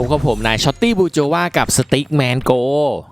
ผมกับผมนายช็อตตี้บูโจวากับสติ๊กแมนโก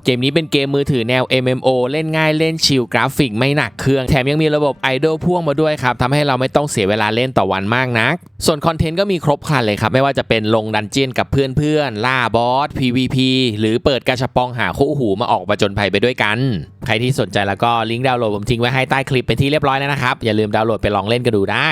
เกมนี้เป็นเกมมือถือแนว MMO เล่นง่ายเล่นชิลกราฟิกไม่หนักเครื่อง แถมยังมีระบบไอดอลพ่วงมาด้วยครับทำให้เราไม่ต้องเสียเวลาเล่นต่อวันมากนัก ส่วนคอนเทนต์ก็มีครบครันเลยครับ ไม่ว่าจะเป็นลงดันเจียนกับเพื่อนๆ ล่าบอส PVP หรือเปิดกาชาปองหาคู่หูมาออกประจนภัยไปด้วยกัน ใครที่สนใจแล้วก็ลิงก์ดาวน์โหลดผมทิ้งไว้ให้ใต้คลิปเป็นที่เรียบร้อยแล้วนะครับอย่าลืมดาวน์โหลดไปลองเล่นกันดูได้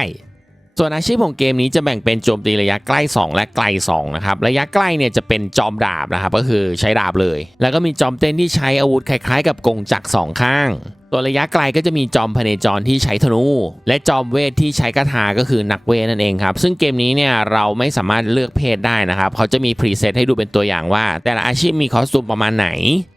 ส่วนอาชีพของเกมนี้จะแบ่งเป็นโจมตีระยะใกล้ 2 และไกล2นะครับระยะใกล้เนี่ยจะเป็นจอมดาบนะครับก็คือใช้ดาบเลย แล้วก็มีจอมเต้นที่ใช้อาวุธคล้ายๆ กับกงจักรสองข้าง ตัวระยะไกลก็จะมีจอมพเนจรที่ใช้ธนู และจอมเวทที่ใช้คาถาก็คือนักเวทนั่นเองครับ ซึ่งเกมนี้เนี่ยเราไม่สามารถเลือกเพศได้นะครับ เขาจะมีพรีเซตให้ดูเป็นตัวอย่างว่า แต่ละอาชีพมีคอสตูมประมาณไหน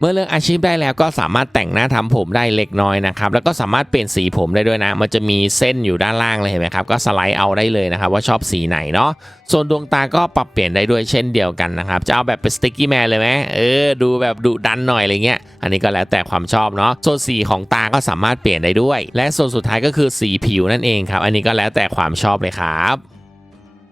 เมื่อเลือกอาชีพได้แล้วก็สามารถแต่งหน้าทำผมได้เล็กน้อยนะครับ แล้วก็สามารถเปลี่ยนสีผมได้ด้วยนะ มันจะมีเส้นอยู่ด้านล่างเลยเห็นไหมครับ ก็สไลด์เอาได้เลยนะครับว่าชอบสีไหนเนาะ ส่วนดวงตาก็ปรับเปลี่ยนได้ด้วยเช่นเดียวกันนะครับ จะเอาแบบเป็นสติ๊กกี้แมนเลยไหมเออ ดูแบบดุดันหน่อยอะไรเงี้ย อันนี้ก็แล้วแต่ความชอบเนาะ ส่วนสีของตาก็สามารถเปลี่ยนได้ด้วย และส่วนสุดท้ายก็คือสีผิวนั่นเองครับ อันนี้ก็แล้วแต่ความชอบเลยครับ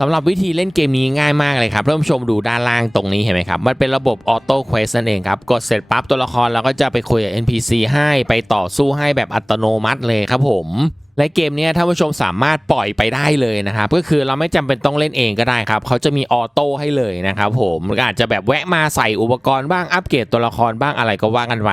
สำหรับวิธีเล่นเกมนี้ง่ายมากเลยครับเริ่มชมดูด้านล่างตรงนี้เห็นไหมครับ มันเป็นระบบออโต้เควสนั่นเองครับ กดเสร็จปั๊บตัวละครเราก็จะไปคุยกับ NPC ให้ไปต่อสู้ให้แบบอัตโนมัติเลยครับผม และเกมนี้ท่านผู้ชมสามารถปล่อยไปได้เลยนะครับก็คือเราไม่จำเป็นต้องเล่นเองก็ได้ครับเขาจะมีออโต้ให้เลยนะครับผมอาจจะแบบแวะมาใส่อุปกรณ์บ้างอัปเกรดตัวละครบ้างอะไรก็ว่ากันไป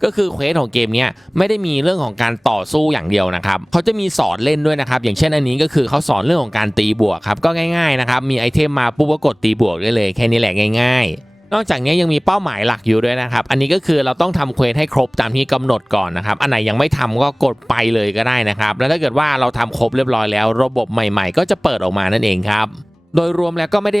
ก็คือเควสของเกมนี้ไม่ได้มีเรื่องของการต่อสู้อย่างเดียวนะครับเขาจะมีสอนเล่นด้วยนะครับอย่างเช่นอันนี้ก็คือเขาสอนเรื่องของการตีบวกครับก็ง่ายๆนะครับมีไอเทมมาปุ๊บก็กดตีบวกได้เลยแค่นี้แหละง่าย ๆ นอกจากนี้ยังมีเป้าหมายหลักอยู่ด้วยนะครับ อันนี้ก็คือเราต้องทำเควสให้ครบตามที่กำหนดก่อนนะครับ อันไหนยังไม่ทำก็กดไปเลยก็ได้นะครับ แล้วถ้าเกิดว่าเราทำครบเรียบร้อยแล้ว ระบบใหม่ๆ ก็จะเปิดออกมานั่นเองครับโดยรวมแล้วก็ไม่ได้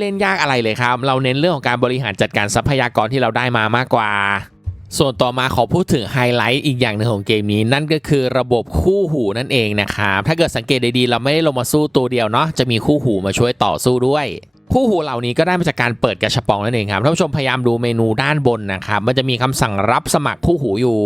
เล่นยากอะไรเลยครับ เราเน้นเรื่องของการบริหารจัดการทรัพยากรที่เราได้มามากกว่า ส่วนต่อมาขอพูดถึงไฮไลท์อีกอย่างหนึ่งของเกมนี้ นั่นก็คือระบบคู่หูนั่นเองนะครับ ถ้าเกิดสังเกตดีๆ เราไม่ได้ลงมาสู้ตัวเดียวเนาะ จะมีคู่หูมาช่วยต่อสู้ด้วย คู่หูเหล่านี้ก็ได้มาจากการเปิดกระชับปองนั่นเองครับท่านผู้ชมพยายามดูเมนูด้านบนนะครับมันจะมีคำสั่งรับสมัครคู่หูอยู่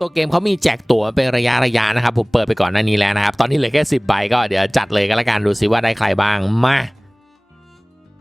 ตัวเกมเขามีแจกตั๋วเป็นระยะระยะนะครับผมเปิดไปก่อนหน้านี้แล้วนะครับ ตอนนี้เหลือแค่10ใบก็เดี๋ยวจัดเลยก็แล้วกันดูซิว่าได้ใครบ้างมา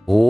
โอ้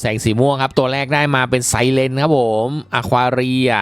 แสงสีม่วงครับ ตัวแรกได้มาเป็นไซเลนครับผมอะควาเรีย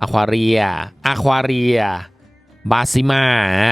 อะควาเรียอะควาเรียบาซิมา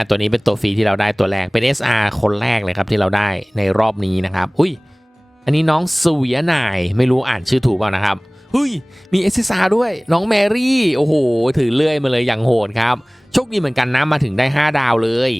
ตัวนี้เป็นตัวฟรีที่เราได้ตัวแรกเป็น SR คนแรกเลยครับที่เราได้ในรอบนี้นะครับ อุ้ย อันนี้น้องสุยนายไม่รู้อ่านชื่อถูกเปล่านะครับเฮ้ยมีเอสซาด้วยน้องแมรี่โอ้โหถือเลื่อยมาเลยอย่างโหดครับโชคดีเหมือนกันนะมาถึงได้ 5 ดาวเลย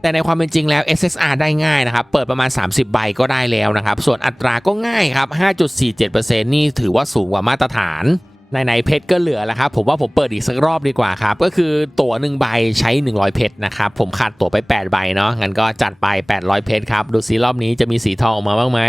แต่ในความเป็นจริงแล้ว SSR ได้ง่ายนะครับ เปิดประมาณ 30 ใบก็ได้แล้วนะครับ ส่วนอัตราก็ง่ายครับ 5.47%นี่ถือว่าสูงกว่ามาตรฐาน ไหนๆเพชรก็เหลือแล้วครับผมว่าผมเปิดอีกสักรอบดีกว่าครับ ก็คือตั๋วหนึ่งใบใช้ 100 เพชรนะครับผมขาดตั๋วไป 8 ใบเนาะงั้นก็จัดไป 800 เพชรครับ ดูซิรอบนี้จะมีสีทองออกมาบ้างไหม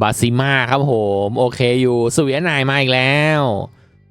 บาซิมาครับผมโอเคอยู่สวียนายมาอีกแล้ว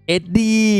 เอ็ดดี้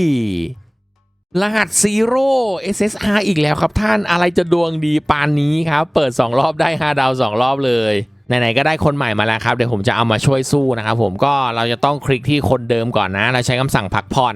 รหัสซีโร่ SSR อีกแล้วครับท่านอะไรจะดวงดีปานนี้ครับ เปิด 2 รอบได้ 5 ดาว 2 รอบเลย ไหนๆก็ได้คนใหม่มาแล้วครับเดี๋ยวผมจะเอามาช่วยสู้นะครับผมก็เราจะต้องคลิกที่คนเดิมก่อนนะ เราใช้คำสั่งพักผ่อน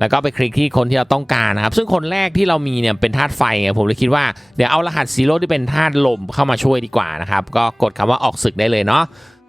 แล้วก็ไปคลิกที่คนที่เราต้องการนะครับ ซึ่งคนแรกที่เรามีเนี่ยเป็นธาตุไฟไงผมเลยคิดว่าเดี๋ยวเอารหัสซีโร่ที่เป็นธาตุลมเข้ามาช่วยดีกว่านะครับก็กดคำว่าออกศึกได้เลยเนาะ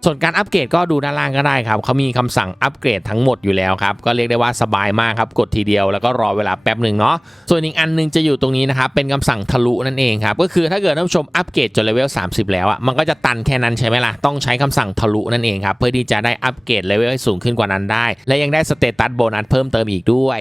ส่วนการอัปเกรดก็ดูด้านล่างก็ได้ครับเขามีคำสั่งอัปเกรดทั้งหมดอยู่แล้วครับ ก็เรียกได้ว่าสบายมากครับ กดทีเดียวแล้วก็รอเวลาแป๊บหนึ่งเนาะส่วนอีกอันหนึงจะอยู่ตรงนี้นะครับ เป็นคำสั่งทะลุนั่นเองครับ ก็คือถ้าเกิดท่านผู้ชมอัปเกรดจนเลเวล30 แล้วอะมันก็จะตันแค่นั้นใช่ไหมล่ะ ต้องใช้คำสั่งทะลุนั่นเองครับ เพื่อที่จะได้อัปเกรดเลเวลให้สูงขึ้นกว่านั้นได้ และยังได้สเตตัสโบนัสเพิ่มเติมอีกด้วย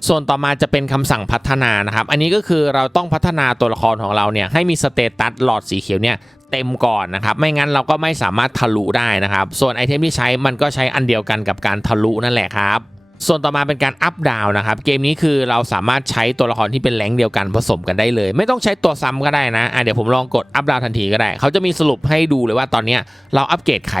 ส่วนต่อมาจะเป็นคำสั่งพัฒนานะครับ อันนี้ก็คือเราต้องพัฒนาตัวละครของเราเนี่ยให้มีสเตตัสหลอดสีเขียวเนี่ยเต็มก่อนนะครับ ไม่งั้นเราก็ไม่สามารถทะลุได้นะครับ ส่วนไอเทมที่ใช้มันก็ใช้อันเดียวกันกับการทะลุนั่นแหละครับส่วนต่อมาเป็นการอัพดาวนะครับ เกมนี้คือเราสามารถใช้ตัวละครที่เป็นแรงเดียวกันผสมกันได้เลย ไม่ต้องใช้ตัวซ้ำก็ได้นะอะเดี๋ยวผมลองกดอัพดาวทันทีก็ได้ เขาจะมีสรุปให้ดูเลยว่าตอนนี้เราอัปเกรดไข่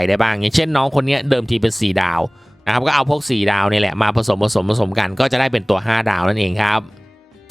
ได้บ้าง อย่างเช่นน้องคนนี้เดิมทีเป็น 4 ดาว นะครับก็เอาพวก 4 ดาวนี่แหละมาผสมผสมผสมกันก็จะได้เป็นตัว 5 ดาวนั่นเองครับ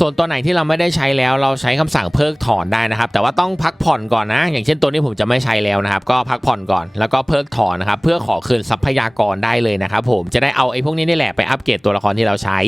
ส่วนตัวไหนที่เราไม่ได้ใช้แล้วเราใช้คำสั่งเพิกถอนได้นะครับ แต่ว่าต้องพักผ่อนก่อนนะ อย่างเช่นตัวนี้ผมจะไม่ใช้แล้วนะครับ ก็พักผ่อนก่อนแล้วก็เพิกถอนนะครับเพื่อขอคืนทรัพยากรได้เลยนะครับผมจะได้เอาไอ้พวกนี้นี่แหละไปอัปเกรดตัวละครที่เราใช้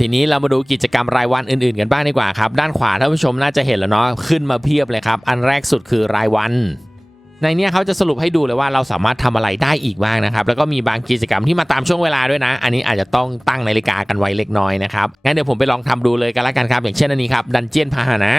ทีนี้เรามาดูกิจกรรมรายวันอื่นๆ กันบ้างดีกว่าครับ ด้านขวาท่านผู้ชมน่าจะเห็นแล้วเนาะขึ้นมาเพียบเลยครับ อันแรกสุดคือรายวัน ในเนี้ยเขาจะสรุปให้ดูเลยว่าเราสามารถทำอะไรได้อีกบ้างนะครับ แล้วก็มีบางกิจกรรมที่มาตามช่วงเวลาด้วยนะ อันนี้อาจจะต้องตั้งนาฬิกากันไว้เล็กน้อยนะครับงั้นเดี๋ยวผมไปลองทำดูเลยกันละกันครับ อย่างเช่นอันนี้ครับดันเจียนพาหนะ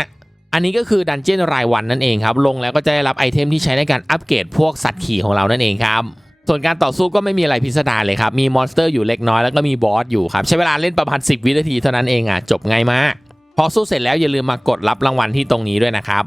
อันนี้ก็คือดันเจียนรายวันนั่นเองครับ ลงแล้วก็จะได้รับไอเทมที่ใช้ในการอัปเกรดพวกสัตว์ขี่ของเรานั่นเองครับส่วนการต่อสู้ก็ไม่มีอะไรพิสดารเลยครับ มีมอนสเตอร์อยู่เล็กน้อยแล้วก็มีบอสอยู่ครับ ใช้เวลาเล่นประมาณ10 วินาทีเท่านั้นเองอะจบง่ายมาก พอสู้เสร็จแล้วอย่าลืมมากดรับรางวัลที่ตรงนี้ด้วยนะครับ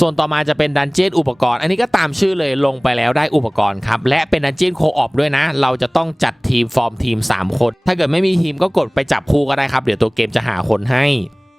ส่วนต่อมาจะเป็นดันเจียนอุปกรณ์ อันนี้ก็ตามชื่อเลยลงไปแล้วได้อุปกรณ์ครับ และเป็นดันเจียนโคออปด้วยนะ เราจะต้องจัดทีมฟอร์มทีม 3 คน ถ้าเกิดไม่มีทีมก็กดไปจับคู่ก็ได้ครับ เดี๋ยวตัวเกมจะหาคนให้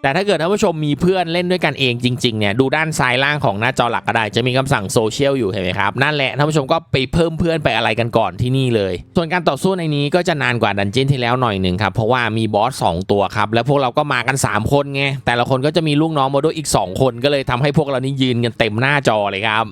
แต่ถ้าเกิดท่านผู้ชมมีเพื่อนเล่นด้วยกันเองจริงๆเนี่ยดูด้านซ้ายล่างของหน้าจอหลักก็ได้จะมีคำสั่งโซเชียลอยู่เห็นไหมครับนั่นแหละท่านผู้ชมก็ไปเพิ่มเพื่อนไปอะไรกันก่อนที่นี่เลย ส่วนการต่อสู้ในนี้ก็จะนานกว่าดันเจี้ยนที่แล้วหน่อยหนึ่งครับเพราะว่ามีบอส2ตัวครับแล้วพวกเราก็มากัน 3 คนไงแต่ละคนก็จะมีลูกน้องมาด้วยอีก 2 คนก็เลยทำให้พวกเรานี่ยืนกันเต็มหน้าจอเลยครับ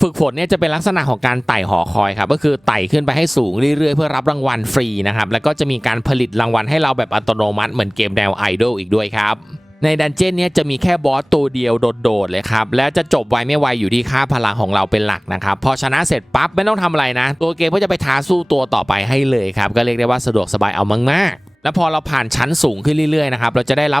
ฝึกฝนเนี่ยจะเป็นลักษณะของการไต่หอคอยครับก็คือไต่ขึ้นไปให้สูงเรื่อยๆ เพื่อรับรางวัลฟรีนะครับแล้วก็จะมีการผลิตรางวัลให้เราแบบอัตโนมัติเหมือนเกมแนวไอดอลอีกด้วยครับ ในดันเจี้ยนเนี่ยจะมีแค่บอสตัวเดียวโดดๆเลยครับ แล้วจะจบไวไม่ไวอยู่ที่ค่าพลังของเราเป็นหลักนะครับ พอชนะเสร็จปั๊บไม่ต้องทำอะไรนะ ตัวเกมก็จะไปท้าสู้ตัวต่อไปให้เลยครับ ก็เรียกได้ว่าสะดวกสบายเอามากๆแล้วพอเราผ่านชั้นสูงขึ้นเรื่อยๆนะครับ เราจะได้รั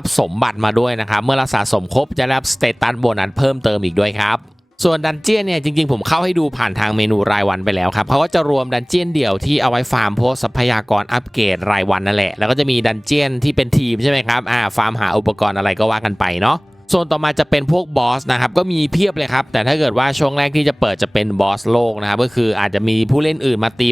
บสมบัติมาด้วยนะครับ เมื่อเราสะสมครบจะได้รับสเตตัสโบนัสเพิ่มเติมอีกด้วยครับ ส่วนดันเจียนเนี่ยจริงๆ ผมเข้าให้ดูผ่านทางเมนูรายวันไปแล้วครับเขาก็จะรวมดันเจียนเดี่ยวที่เอาไว้ฟาร์มพวกทรัพยากรอัปเกรดรายวันนั่นแหละ แล้วก็จะมีดันเจียนที่เป็นทีมใช่ไหมครับอ่าฟาร์มหาอุปกรณ์อะไรก็ว่ากันไปเนาะส่วนต่อมาจะเป็นพวกบอสนะครับก็มีเพียบเลยครับ แต่ถ้าเกิดว่าช่วงแรกที่จะเปิดจะเป็นบอสโลกนะครับก็คืออาจจะมีผู้เล่นอื่นมาตี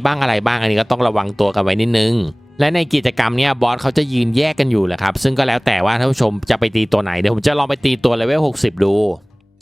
บ้างอะไรบ้างอันนี้ก็ต้องระวังตัวกันไว้นิดนึงและในกิจกรรมเนี้ยบอสเขาจะยืนแยกกันอยู่แหละครับซึ่งก็แล้วแต่ว่าท่านผู้ชมจะไปตีตัวไหนเดี๋ยวผมจะลองไปตีตัวเลเวล60 ดู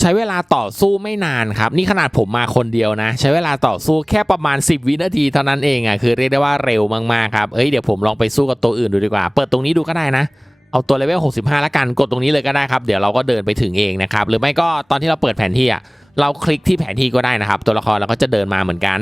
ใช้เวลาต่อสู้ไม่นานครับ นี่ขนาดผมมาคนเดียวนะ ใช้เวลาต่อสู้แค่ประมาณ 10 วินาทีเท่านั้นเองอะคือเรียกได้ว่าเร็วมากๆครับเอ้ยเดี๋ยวผมลองไปสู้กับตัวอื่นดูดีกว่า เปิดตรงนี้ดูก็ได้นะเอาตัวเลเวล65 ละกันกดตรงนี้เลยก็ได้ครับ เดี๋ยวเราก็เดินไปถึงเองนะครับหรือไม่ก็ตอนที่เราเปิดแผนที่อะเราคลิกที่แผนที่ก็ได้นะครับ ตัวละครเราก็จะเดินมาเหมือนกัน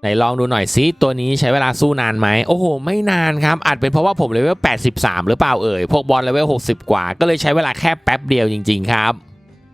ไหนลองดูหน่อยซิตัวนี้ใช้เวลาสู้นานไหมโอ้โห ไม่นานครับอาจเป็นเพราะว่าผมเลเวล83 หรือเปล่าเอ่ยพวกบอลเลเวล60 กว่า ก็เลยใช้เวลาแค่แป๊บเดียวจริง ๆ ครับ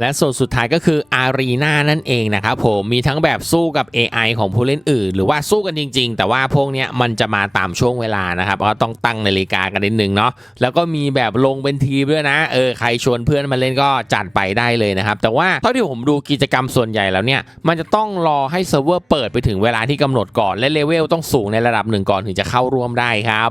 และส่วนสุดท้ายก็คืออารีนานั่นเองนะครับผมมีทั้งแบบสู้กับ AI ของผู้เล่นอื่น หรือว่าสู้กันจริง ๆ แต่ว่าพวกเนี้ยมันจะมาตามช่วงเวลานะครับก็ต้องตั้งนาฬิกากันนิดนึงเนาะแล้วก็มีแบบลงเป็นทีมด้วยนะเออใครชวนเพื่อนมาเล่นก็จัดไปได้เลยนะครับแต่ว่าเท่าที่ผมดูกิจกรรมส่วนใหญ่แล้วเนี่ยมันจะต้องรอให้เซิร์ฟเวอร์เปิดไปถึงเวลาที่กำหนดก่อนและเลเวลต้องสูงในระดับหนึ่งก่อนถึงจะเข้าร่วมได้ครับ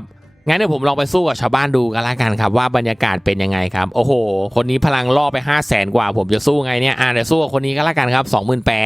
งั้นเดี๋ยวผมลองไปสู้กับชาวบ้านดูกันละกันครับว่าบรรยากาศเป็นยังไงครับ โอ้โห คนนี้พลังล่อไป 5 0 0แสนกว่า ผมจะสู้ไงเนี่ย อ่าเดี๋ยวสู้กับคนนี้ก็ละกันครับ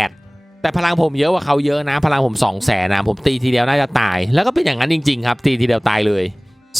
28,000แต่พลังผมเยอะกว่าเขาเยอะนะ พลังผม2 0 0แสนนะ ผมตีทีเดียวน่าจะตาย แล้วก็เป็นอย่างนั้นจริงๆครับ ตีทีเดียวตายเลย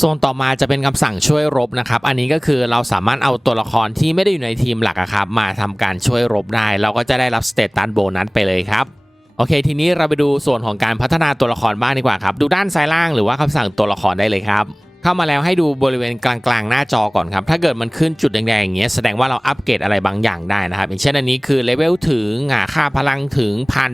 ส่วนต่อมาจะเป็นคำสั่งช่วยรบนะครับ อันนี้ก็คือเราสามารถเอาตัวละครที่ไม่ได้อยู่ในทีมหลักครับ มาทำการช่วยรบได้ เราก็จะได้รับสเตตัสโบนัสไปเลยครับ โอเค ทีนี้เราไปดูส่วนของการพัฒนาตัวละครบ้างดีกว่าครับ ดูด้านซ้ายล่างหรือว่าคำสั่งตัวละครได้เลยครับ เข้ามาแล้วให้ดูบริเวณกลางๆหน้าจอก่อนครับ ถ้าเกิดมันขึ้นจุดแดงๆอย่างเงี้ยแสดงว่าเราอัปเกรดอะไรบางอย่างได้นะครับ อย่างเช่นอันนี้คือเลเวลถึงอ่าค่าพลังถึงผ่าน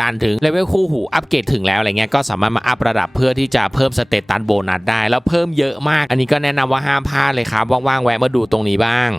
ดันถึงเลเวลคู่หูอัปเกรดถึงแล้วอะไรเงี้ยก็สามารถมาอัประดับเพื่อที่จะเพิ่มสเตตัสโบนัสได้ แล้วเพิ่มเยอะมาก อันนี้ก็แนะนำว่าห้ามพลาดเลยครับว่างๆแวะมาดูตรงนี้บ้าง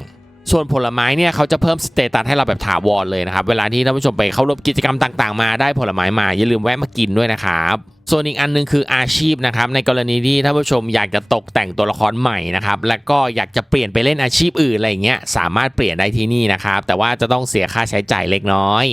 ส่วนผลไม้เนี่ยเขาจะเพิ่มสเตตัสให้เราแบบถาวรเลยนะครับ เวลาที่ท่านผู้ชมไปเข้าร่วมกิจกรรมต่างๆ มาได้ผลไม้มาอย่าลืมแวะมากินด้วยนะครับส่วนอีกอันหนึงคืออาชีพนะครับในกรณีที่ท่านผู้ชมอยากจะตกแต่งตัวละครใหม่นะครับและก็อยากจะเปลี่ยนไปเล่นอาชีพอื่นอะไรเงี้ยสามารถเปลี่ยนได้ที่นี่นะครับแต่ว่าจะต้องเสียค่าใช้จ่ายเล็กน้อย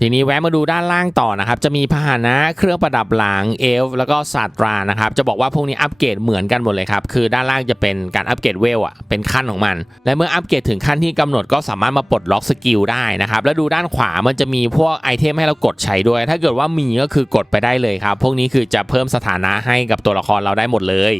ทีนี้แวะมาดูด้านล่างต่อนะครับ จะมีพาหนะเครื่องประดับหลังเอลฟ์แล้วก็ศาสตรานะครับ จะบอกว่าพวกนี้อัปเกรดเหมือนกันหมดเลยครับ คือด้านล่างจะเป็นการอัปเกรดเวลอะเป็นขั้นของมัน และเมื่ออัปเกรดถึงขั้นที่กำหนดก็สามารถมาปลดล็อกสกิลได้นะครับ แล้วดูด้านขวามันจะมีพวกไอเทมให้เรากดใช้ด้วย ถ้าเกิดว่ามีก็คือกดไปได้เลยครับ พวกนี้คือจะเพิ่มสถานะให้กับตัวละครเราได้หมดเลย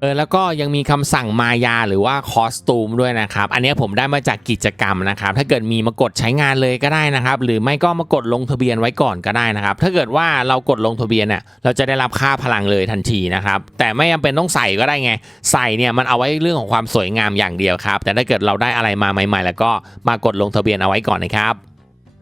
เออแล้วก็ยังมีคำสั่งมายาหรือว่าคอสตูมด้วยนะครับ อันนี้ผมได้มาจากกิจกรรมนะครับ ถ้าเกิดมีมากดใช้งานเลยก็ได้นะครับ หรือไม่ก็มากดลงทะเบียนไว้ก่อนก็ได้นะครับ ถ้าเกิดว่าเรากดลงทะเบียนเนี่ยเราจะได้รับค่าพลังเลยทันทีนะครับ แต่ไม่จำเป็นต้องใส่ก็ได้ไง ใส่เนี่ยมันเอาไว้เรื่องของความสวยงามอย่างเดียวครับ แต่ถ้าเกิดเราได้อะไรมาใหม่ ๆ แล้วก็มากดลงทะเบียนเอาไว้ก่อนนะครับ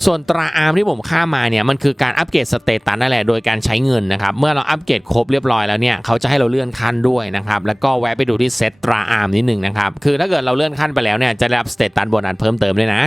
ส่วนตราอาร์มที่ผมข้ามมาเนี่ยมันคือการอัปเกรดสเตตัสนั่นแหละโดยการใช้เงินนะครับเมื่อเราอัปเกรดครบเรียบร้อยแล้วเนี่ยเขาจะให้เราเลื่อนขั้นด้วยนะครับแล้วก็แวะไปดูที่เซตตราอาร์มนิดหนึ่งนะครับคือถ้าเกิดเราเลื่อนขั้นไปแล้วเนี่ยจะได้รับสเตตัสโบนัสเพิ่มเติมด้วยนะ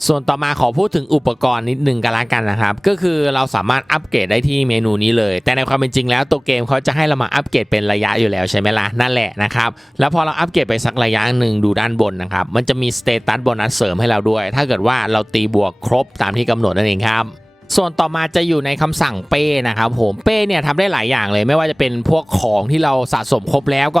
ส่วนต่อมาขอพูดถึงอุปกรณ์นิดนึงกันละกันนะครับ ก็คือเราสามารถอัปเกรดได้ที่เมนูนี้เลย แต่ในความเป็นจริงแล้วตัวเกมเขาจะให้เรามาอัปเกรดเป็นระยะอยู่แล้วใช่ไหมล่ะนั่นแหละนะครับ แล้วพอเราอัปเกรดไปสักระยะหนึ่งดูด้านบนนะครับ มันจะมีสเตตัสโบนัสเสริมให้เราด้วย ถ้าเกิดว่าเราตีบวกครบตามที่กำหนดนั่นเองครับ ส่วนต่อมาจะอยู่ในคำสั่งเป้นะครับผมเป้เนี่ยทำได้หลายอย่างเลย ไม่ว่าจะเป็นพวกของที่เราสะสมครบแล้วก็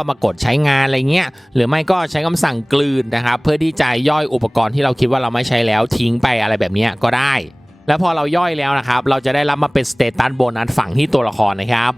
มากดใช้งานอะไรเงี้ยหรือไม่ก็ใช้คำสั่งกลืนนะครับ เพื่อที่จะย่อยอุปกรณ์ที่เราคิดว่าเราไม่ใช้แล้วทิ้งไปอะไรแบบนี้ก็ได้ แล้วพอเราย่อยแล้วนะครับ เราจะได้รับมาเป็นสเตตัสโบนัสฝั่งที่ตัวละครนะครับ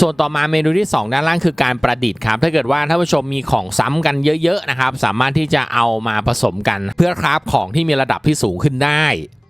ส่วนต่อมาเมนูที่ 2 ด้านล่างคือการประดิษฐ์ครับ ถ้าเกิดว่าท่านผู้ชมมีของซ้ำกันเยอะๆนะครับ สามารถที่จะเอามาผสมกัน เพื่อคราฟของที่มีระดับที่สูงขึ้นได้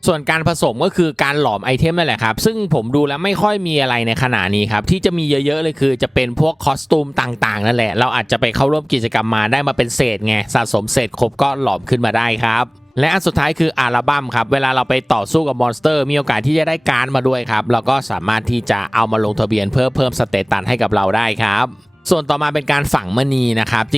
ส่วนการผสมก็คือการหลอมไอเทมนั่นแหละครับ ซึ่งผมดูแล้วไม่ค่อยมีอะไรในขณะนี้ครับ ที่จะมีเยอะๆเลยคือจะเป็นพวกคอสตูมต่างๆนั่นแหละ เราอาจจะไปเข้าร่วมกิจกรรมมาได้มาเป็นเศษไงสะสมเศษครบก็หลอมขึ้นมาได้ครับและอันสุดท้ายคืออัลบั้มครับ เวลาเราไปต่อสู้กับมอนสเตอร์ มีโอกาสที่จะได้การ์ดมาด้วยครับ เราก็สามารถที่จะเอามาลงทะเบียนเพื่อเพิ่มสเตตัสให้กับเราได้ครับ ส่วนต่อมาเป็นการฝังมณีนะครับจ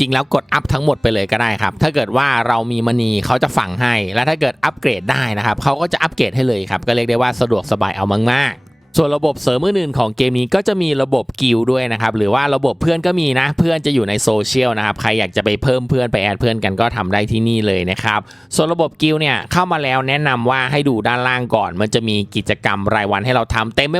ริง ๆ แล้วกดอัพทั้งหมดไปเลยก็ได้ครับ ถ้าเกิดว่าเรามีมณีเขาจะฝังให้ และถ้าเกิดอัปเกรดได้นะครับเขาก็จะอัปเกรดให้เลยครับก็เรียกได้ว่าสะดวกสบายเอามากๆ ส่วนระบบเสริมอื่นๆของเกมนี้ก็จะมีระบบกิลด้วยนะครับ หรือว่าระบบเพื่อนก็มีนะ เพื่อนจะอยู่ในโซเชียลนะครับ ใครอยากจะไปเพิ่มเพื่อนไปแอดเพื่อนกันก็ทำได้ที่นี่เลยนะครับ ส่วนระบบกิลด์เนี่ยเข้ามาแล้วแนะนำว่าให้ดูด้านล่างก่อน มันจะมีกิจกรรมรายวันให้เราทำเต็มไป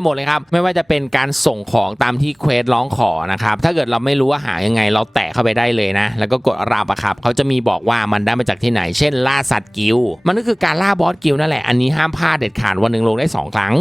หมดเลยครับ ไม่ว่าจะเป็นการส่งของตามที่เควสร้องขอนะครับ ถ้าเกิดเราไม่รู้ว่าหายังไงเราแตะเข้าไปได้เลยนะ แล้วก็กดรับอะครับเขาจะมีบอกว่ามันได้มาจากที่ไหน เช่น ล่าสัตว์กิลด์มันก็คือการล่าบอสกิลด์นั่นแหละ อันนี้ห้ามพลาดเด็ดขาดวันหนึ่งลงได้สองครั้ง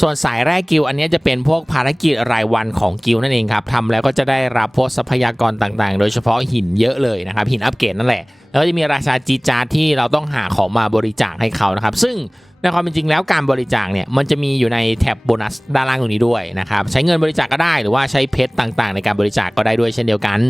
ส่วนสายแรกกิลอันนี้จะเป็นพวกภารกิจรายวันของกิลนั่นเองครับทำแล้วก็จะได้รับพวกทรัพยากรต่างๆ โดยเฉพาะหินเยอะเลยนะครับ หินอัปเกรดนั่นแหละ แล้วก็จะมีราชาจีจาที่เราต้องหาของมาบริจาคให้เขานะครับ ซึ่งในความเป็นจริงแล้วการบริจาคเนี่ยมันจะมีอยู่ในแท็บโบนัสด้านล่างตรงนี้ด้วยนะครับใช้เงินบริจาคก็ได้หรือว่าใช้เพชรต่างๆ ในการบริจาคก็ได้ด้วยเช่นเดียวกัน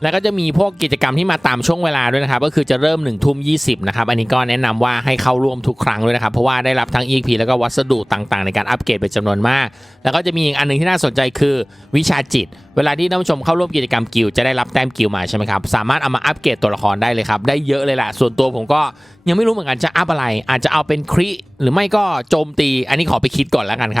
แล้วก็จะมีพวกกิจกรรมที่มาตามช่วงเวลาด้วยนะครับ ก็คือจะเริ่ม1นึ่ทุ่มยีนะครับ อันนี้ก็แนะนำว่าให้เข้าร่วมทุกครั้งด้วยนะครับ เพราะว่าได้รับทั้ง EP แล้วก็วัสดุต่างๆ ในการอัปเกรดเป็นจำนวนมาก แล้วก็จะมีอีกอันหนึงที่น่าสนใจคือวิชาจิต เวลาที่ท่านผู้ชมเข้าร่วมกิจกรรมกิลจะได้รับแต้มกิลมาใช่ไหมครับ สามารถเอามาอัปเกรดตัวละครได้เลยครับ ได้เยอะเลยแหละ ส่วนตัวผมก็ยังไม่รู้เหมือนกันจะอัพอะไร อาจจะเอาเป็นคริหรือไม่ก็โจมตี อันนี้ขอไปคิดก่อนแล้วกันค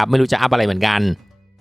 รับ ไม่รู้จะอัพอะไรเหมือนกัน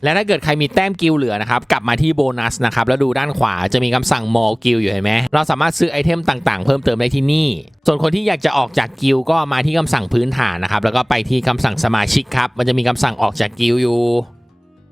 และถ้าเกิดใครมีแต้มกิลเหลือนะครับ กลับมาที่โบนัสนะครับ แล้วดูด้านขวาจะมีคำสั่งมอลกิลอยู่เห็นไหมเราสามารถซื้อไอเทมต่างๆ เพิ่มเติมได้ที่นี่ ส่วนคนที่อยากจะออกจากกิลก็มาที่คำสั่งพื้นฐานนะครับ แล้วก็ไปที่คำสั่งสมาชิกครับ มันจะมีคำสั่งออกจากกิลอยู่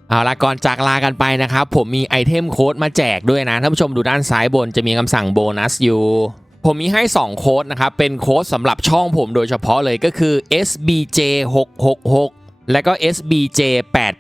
เอาละก่อนจากลากันไปนะครับ ผมมีไอเทมโค้ดมาแจกด้วยนะท่านผู้ชมดูด้านซ้ายบนจะมีคำสั่งโบนัสอยู่ ผมมีให้ 2 โค้ดนะครับ เป็นโค้ดสำหรับช่องผมโดยเฉพาะเลยก็คือ SBJ 666 และก็ SBJ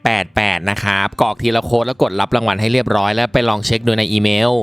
888นะครับกรอกทีละโค้ดแล้วกดรับรางวัลให้เรียบร้อย แล้วไปลองเช็คดูในอีเมล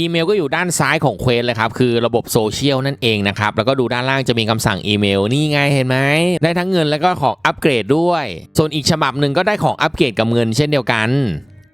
อีเมลก็อยู่ด้านซ้ายของเควสเลยครับ คือระบบโซเชียลนั่นเองนะครับ แล้วก็ดูด้านล่างจะมีคำสั่งอีเมล นี่ไงเห็นไหม ได้ทั้งเงินแล้วก็ของอัปเกรดด้วย ส่วนอีกฉบับหนึ่งก็ได้ของอัปเกรดกับเงินเช่นเดียวกัน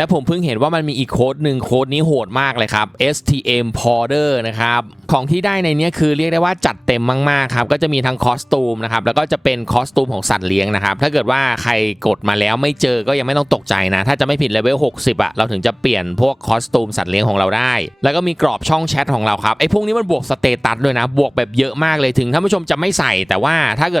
และผมเพิ่งเห็นว่ามันมีอีกโค้ดหนึ่งโค้ดนี้โหดมากเลยครับ STM Porter นะครับของที่ได้ในนี้คือเรียกได้ว่าจัดเต็มมากๆครับก็จะมีทั้งคอสตูมนะครับแล้วก็จะเป็นคอสตูมของสัตว์เลี้ยงนะครับถ้าเกิดว่าใครกดมาแล้วไม่เจอก็ยังไม่ต้องตกใจนะ ถ้าจะไม่ผิดเลเวล60อะเราถึงจะเปลี่ยนพวกคอสตูมสัตว์เลี้ยงของเราได้ แล้วก็มีกรอบช่องแชทของเราครับไอ้พวกนี้มันบวกสเตตัสด้วยนะ บวกแบบเยอะมากเลยถึงท่านผู้ชมจะไม่ใส่ แต่ว่าถ้าเกิ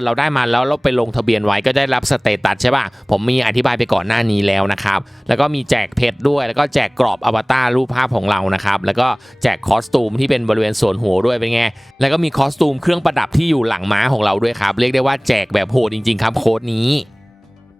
ดเราได้มาแล้วเราไปลงทะเบียนไว้ก็ได้รับสเตตัสใช่ป่ะผมมีอธิบายไปก่อนหน้านี้แล้วนะครับแล้วก็มีแจกเพชรด้วย แล้วก็แจกกรอบอวตารรูปภาพของเรานะครับ แล้วก็แจกคอสตูมที่เป็นบริเวณส่วนหัวด้วยเป็นไง แล้วก็มีคอสตูมเครื่องประดับที่อยู่หลังม้าของเราด้วยครับ เรียกได้ว่าแจกแบบโหดจริงๆครับโค้ดนี้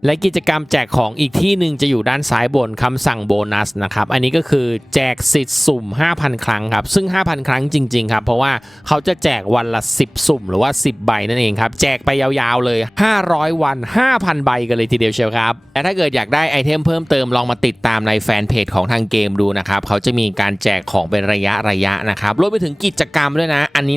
และกิจกรรมแจกของอีกที่หนึ่งจะอยู่ด้านซ้ายบนคำสั่งโบนัสนะครับ อันนี้ก็คือแจกสิทธิ์สุ่ม 5,000 ครั้งครับ ซึ่ง 5,000 ครั้งจริง ๆ ครับ เพราะว่าเขาจะแจกวันละ 10 สุ่ม หรือว่า 10 ใบนั่นเองครับ แจกไปยาวๆเลย 500 วัน 5,000 ใบกันเลยทีเดียวเชียวครับ และถ้าเกิดอยากได้ไอเทมเพิ่มเติมลองมาติดตามในแฟนเพจของทางเกมดูนะครับ เขาจะมีการแจกของเป็นระยะระยะนะครับ รวมไปถึงกิจกรรมด้วยนะ อันนี้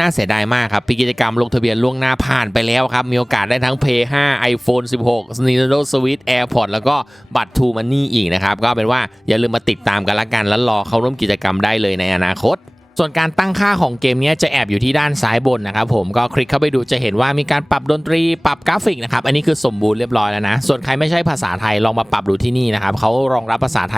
น่าเสียดายมากครับปีกิจกรรมลงทะเบียนล่วงหน้าผ่านไปแล้วครับ มีโอกาสได้ทั้ง Play 5 iPhone 16 Nintendo สวิตแอร์พอร์ตแล้วก็บัตรทูมันนี่อีกนะครับ ก็เป็นว่าอย่าลืมมาติดตามกันละกัน แล้วรอเข้าร่วมกิจกรรมได้เลยในอนาคตส่วนการตั้งค่าของเกมนี้จะแอบอยู่ที่ด้านซ้ายบนนะครับผมก็คลิกเข้าไปดูจะเห็นว่ามีการปรับดนตรีปรับกราฟิกนะครับอันนี้คือสมบูรณ์เรียบร้อยแล้วนะ ส่วนใครไม่ใช่ภาษาไทยลองมาปรับดูที่นี่นะครับเขารองรับภาษาไท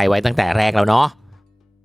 ยไว้ตั้งแต่แรกแล้วเนาะ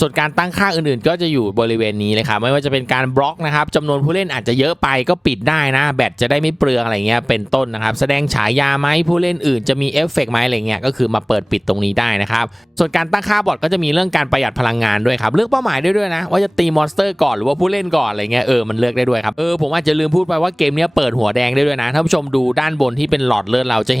ส่วนการตั้งค่าอื่นๆ ก็จะอยู่บริเวณนี้เลยครับไม่ว่าจะเป็นการบล็อกนะครับจำนวนผู้เล่นอาจจะเยอะไปก็ปิดได้นะแบตจะได้ไม่เปลืองอะไรเงี้ยเป็นต้นนะครับแสดงฉายาไหมผู้เล่นอื่นจะมีเอฟเฟกต์ไหมอะไรเงี้ยก็คือมาเปิดปิดตรงนี้ได้นะครับส่วนการตั้งค่าบอทก็จะมีเรื่องการประหยัดพลังงานด้วยครับเลือกเป้าหมายได้ด้วยนะ ว่าจะตีมอนสเตอร์ก่อนหรือว่าผู้เล่นก่อนอะไรเงี้ยเออมันเลือกได้ด้วยครับเออผมอาจจะลืมพูดไปว่าเกมนี้เปิดหัวแดงได้ด้วยนะท่านผู้ชมดูด้านบนที่เป็นหลอดเลือดเราจะเ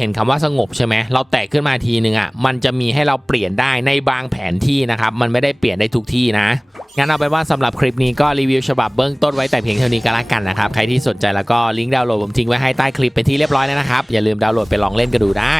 ห็นคำว่าสงบใช่ไหมเราแตะขึ้นมาทีนึงอะมันจะมีให้เราเปลี่ยนได้ในบางแผนที่นะครับมันไม่ได้เปลี่ยนได้ทุกที่นะ งั้นเอาเป็นว่าสำหรับคลิปนี้ก็รีวิวฉบับเบื้องต้นไว้แต่เพียงเท่านี้ก็แล้วกันนะครับ ใครที่สนใจแล้วก็ลิงก์ดาวน์โหลดผมทิ้งไว้ให้ใต้คลิปเป็นที่เรียบร้อยแล้วนะครับ อย่าลืมดาวน์โหลดไปลองเล่นกันดูได้